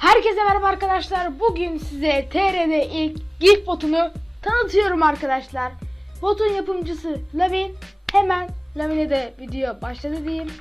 Herkese merhaba arkadaşlar. Bugün size TR'de ilk GIF botunu tanıtıyorum arkadaşlar. Botun yapımcısı Lavin. Hemen Lavin'e de video başladı diyeyim.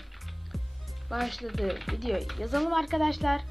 Başladı video yazalım arkadaşlar.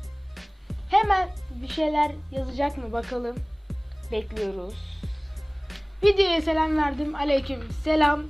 Hemen bir şeyler yazacak mı bakalım. Bekliyoruz. Videoya selam verdim. Aleyküm selam.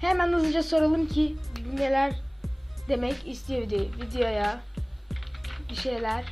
Hemen hızlıca soralım ki neler demek istiyor video, videoya. Bir şeyler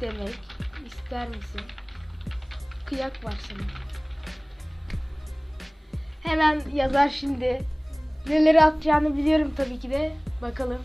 demek ister misin? Kıyak var senin. Hemen yazar şimdi. Neleri atacağını biliyorum tabii ki de. Bakalım.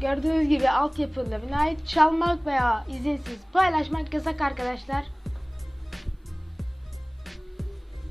Gördüğünüz gibi altyapılı binayet çalmak veya izinsiz paylaşmak yasak arkadaşlar.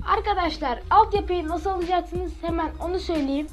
Arkadaşlar altyapıyı nasıl alacaksınız hemen onu söyleyeyim.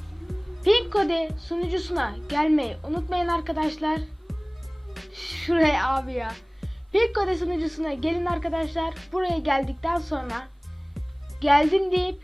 Pinkode sunucusuna gelmeyi unutmayın arkadaşlar. Şuraya abi ya. Pinkode sunucusuna gelin arkadaşlar. Buraya geldikten sonra geldim deyip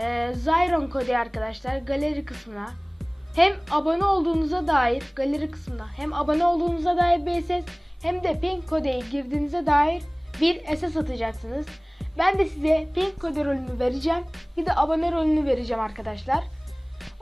e, Zyron kodu arkadaşlar galeri kısmına hem abone olduğunuza dair galeri kısmına hem abone olduğunuza dair bir SS hem de pin kodeye girdiğinize dair bir SS atacaksınız. Ben de size pin kode rolünü vereceğim. Bir de abone rolünü vereceğim arkadaşlar.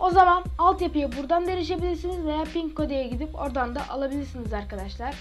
O zaman altyapıya buradan da erişebilirsiniz veya pin kodeye gidip oradan da alabilirsiniz arkadaşlar.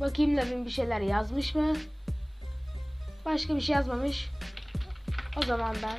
Bakayım Lavin bir şeyler yazmış mı? Başka bir şey yazmamış. O zaman ben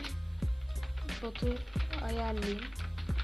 botu ayarlayayım.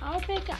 APK.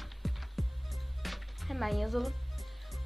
Hemen yazalım.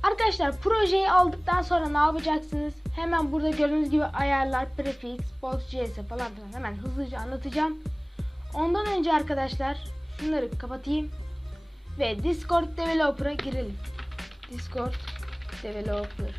Arkadaşlar projeyi aldıktan sonra ne yapacaksınız? Hemen burada gördüğünüz gibi ayarlar, prefix, bot, cs falan filan hemen hızlıca anlatacağım. Ondan önce arkadaşlar şunları kapatayım ve Discord Developer'a girelim. Discord Developer.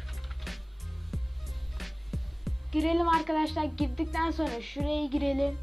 Girelim arkadaşlar. Girdikten sonra şuraya girelim.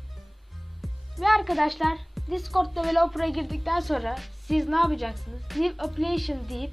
Ve arkadaşlar Discord Developer'a girdikten sonra siz ne yapacaksınız? New Application deyip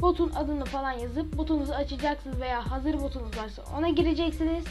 botun adını falan yazıp botunuzu açacaksınız veya hazır botunuz varsa ona gireceksiniz.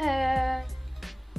Ee,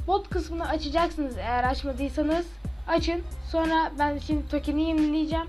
bot kısmını açacaksınız eğer açmadıysanız açın. Sonra ben şimdi token'i yenileyeceğim.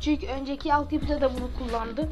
Çünkü önceki altyapıda da bunu kullandım.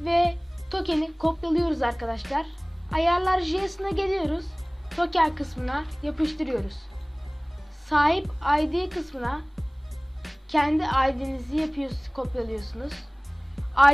Ve token'i kopyalıyoruz arkadaşlar. Ayarlar JS'ine geliyoruz. Token kısmına yapıştırıyoruz. Sahip ID kısmına kendi ID'nizi yapıyorsunuz, kopyalıyorsunuz.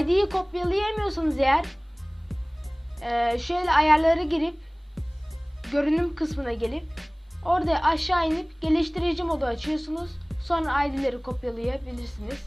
ID'yi kopyalayamıyorsanız eğer şöyle ayarlara girip görünüm kısmına gelip orada aşağı inip geliştirici modu açıyorsunuz. Sonra ID'leri kopyalayabilirsiniz.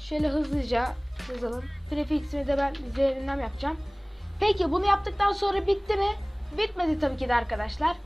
Şöyle hızlıca yazalım. Prefiximi de ben üzerinden yapacağım. Peki bunu yaptıktan sonra bitti mi? Bitmedi tabii ki de arkadaşlar.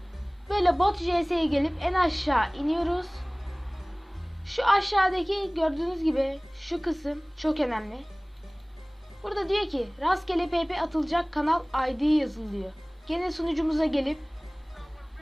Böyle bot JS'ye gelip en aşağı iniyoruz. Şu aşağıdaki gördüğünüz gibi şu kısım çok önemli. Burada diyor ki rastgele pp atılacak kanal ID yazılıyor. Gene sunucumuza gelip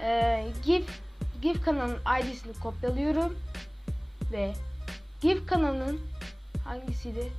e, GIF GIF kanalının ID'sini kopyalıyorum ve GIF kanalının hangisiydi?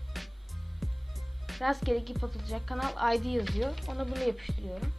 Rastgele GIF atılacak kanal ID yazıyor. Ona bunu yapıştırıyorum.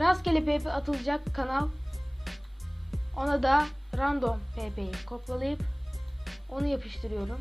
Rastgele pp atılacak kanal ona da random pp'yi kopyalayıp onu yapıştırıyorum.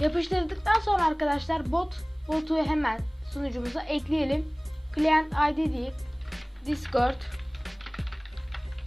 Yapıştırdıktan sonra arkadaşlar bot botu hemen sunucumuza ekleyelim. Client ID deyip Discord.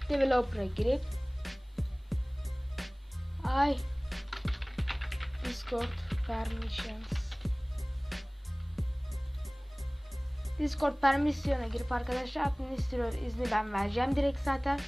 Developer'a girip ay Discord permissions. Discord permisyona girip arkadaşlar administratör izni ben vereceğim direkt zaten.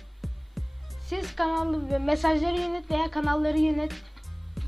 Siz kanalı mesajları yönet veya kanalları yönet.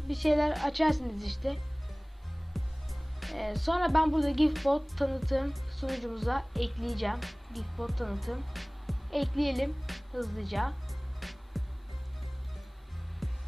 Bir şeyler açarsınız işte. Ee, sonra ben burada GIFBot tanıtım sunucumuza ekleyeceğim. GIFBot tanıtım. Ekleyelim hızlıca.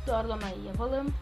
Doğrulamayı yapalım.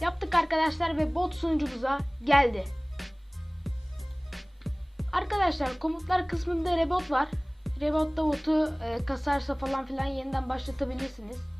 Yaptık arkadaşlar ve bot sunucumuza geldi. Arkadaşlar komutlar kısmında rebot var. Rebot'ta botu e, kasarsa falan filan yeniden başlatabilirsiniz.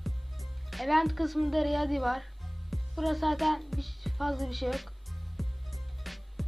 Event kısmında Ready var. Burası zaten bir, fazla bir şey yok.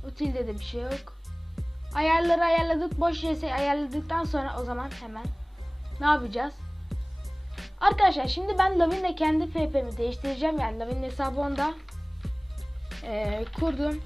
Utilde de bir şey yok. Ayarları ayarladık. Boş JS ayarladıktan sonra o zaman hemen ne yapacağız? Arkadaşlar şimdi ben Lavin'le kendi PP'mi değiştireceğim. Yani Lavin'in hesabı onda. Ee, kurdum.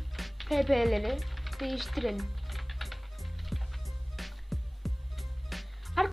PP'leri değiştirelim.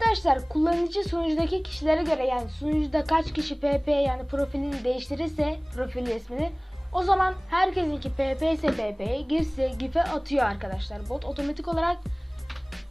Arkadaşlar kullanıcı sunucudaki kişilere göre yani sunucuda kaç kişi PP yani profilini değiştirirse profil resmini o zaman herkesinki PP ise PP'ye girse GIF'e atıyor arkadaşlar. Bot otomatik olarak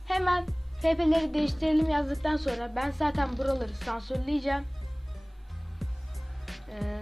hemen PP'leri değiştirelim yazdıktan sonra ben zaten buraları sansürleyeceğim. Ee,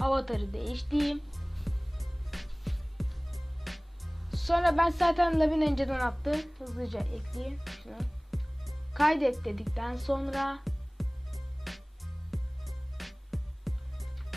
avatarı değiştireyim. Sonra ben zaten Lavin önceden attı. Hızlıca ekleyeyim. Şunu. Kaydet dedikten sonra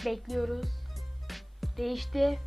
bekliyoruz. Değişti.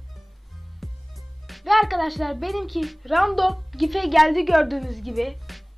Ve arkadaşlar benimki random gif'e geldi gördüğünüz gibi.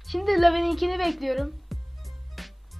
Şimdi Lavin'inkini bekliyorum.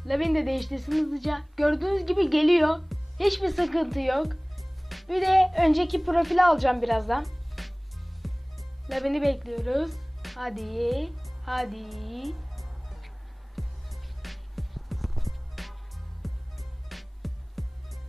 Lavin de değiştirsin hızlıca. Gördüğünüz gibi geliyor. Hiçbir sıkıntı yok. Bir de önceki profili alacağım birazdan. Lavin'i bekliyoruz. Hadi. Hadi.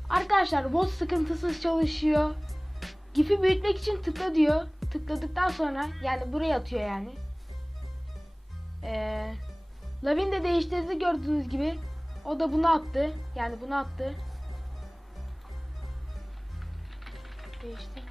Arkadaşlar bot sıkıntısız çalışıyor. Gif'i büyütmek için tıkla diyor. Tıkladıktan sonra yani buraya atıyor yani. Ee, Lavin de değiştirdi gördüğünüz gibi. O da bunu attı. Yani bunu attı. Değişti.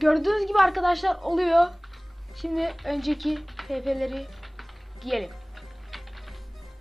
Gördüğünüz gibi arkadaşlar oluyor. Şimdi önceki PP'leri giyelim.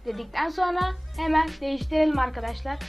Dedikten sonra hemen değiştirelim arkadaşlar.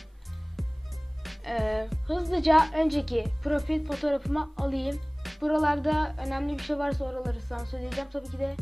Ee, hızlıca önceki profil fotoğrafımı alayım. Buralarda önemli bir şey varsa oraları sansürleyeceğim tabii ki de.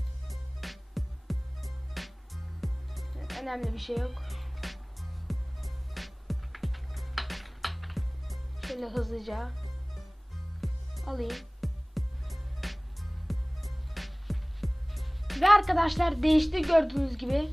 Önemli bir şey yok. Şöyle hızlıca alayım. Ve arkadaşlar değişti gördüğünüz gibi.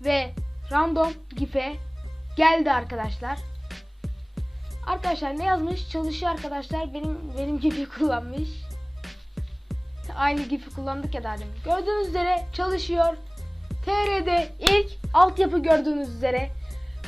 Ve random gif'e geldi arkadaşlar. Arkadaşlar ne yazmış? Çalışıyor arkadaşlar. Benim benim gibi kullanmış. Aynı gif'i kullandık ya daha demin. Gördüğünüz üzere çalışıyor. TR'de ilk altyapı gördüğünüz üzere.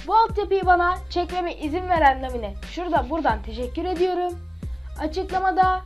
Bu altyapıyı bana çekmeme izin veren Lamine. Şurada buradan teşekkür ediyorum. Açıklamada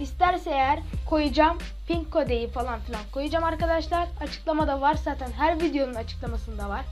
isterse eğer koyacağım. Pink kodeyi falan filan koyacağım arkadaşlar. Açıklamada var zaten her videonun açıklamasında var.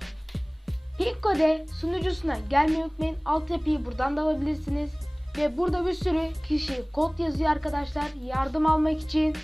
Pink kode sunucusuna gelmeyi unutmayın. Altyapıyı buradan da alabilirsiniz. Ve burada bir sürü kişi kod yazıyor arkadaşlar. Yardım almak için,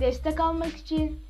destek almak için,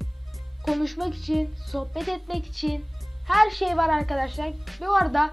konuşmak için, sohbet etmek için her şey var arkadaşlar. Bu arada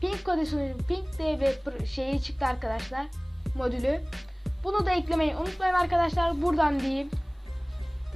Pink kode sunucu Pink DB şeyi çıktı arkadaşlar. Modülü. Bunu da eklemeyi unutmayın arkadaşlar. Buradan diyeyim.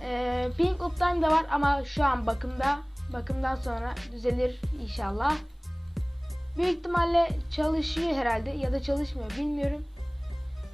Ee, Pink Uptime da var ama şu an bakımda. Bakımdan sonra düzelir inşallah. Büyük ihtimalle çalışıyor herhalde ya da çalışmıyor bilmiyorum.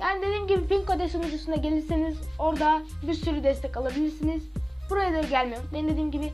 Yani dediğim gibi Pink Kode sunucusuna gelirseniz orada bir sürü destek alabilirsiniz. Buraya da gelmeyi unutmayın dediğim gibi.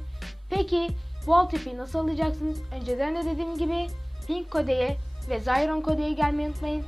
Peki altyapıyı nasıl alacaksınız? Önceden de dediğim gibi Pink Kode'ye ve Zyron Kode'ye gelmeyi unutmayın.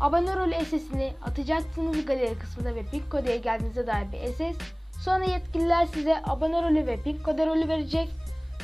Abone rol SS'ini atacaksınız galeri kısmında ve Pink Kode'ye geldiğinizde dair bir SS. Sonra yetkililer size abone rolü ve Pink Kode rolü verecek.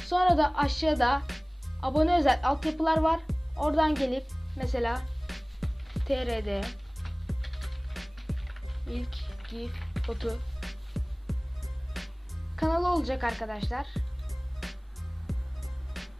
Sonra da aşağıda abone özel altyapılar var. Oradan gelip mesela TRD ilk GIF botu kanalı olacak arkadaşlar.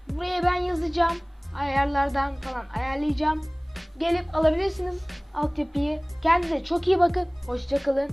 Buraya ben yazacağım. Ayarlardan falan ayarlayacağım. Gelip alabilirsiniz altyapıyı. Kendinize çok iyi bakın. Hoşçakalın.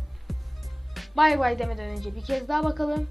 Bay bay demeden önce bir kez daha bakalım.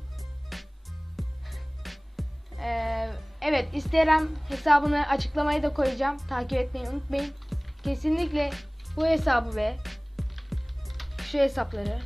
Ee, evet Instagram hesabını açıklamaya da koyacağım. Takip etmeyi unutmayın. Kesinlikle bu hesabı ve şu hesapları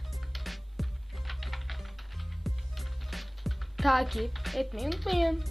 takip etmeyi unutmayın.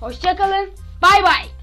Hoşçakalın. Bay bay.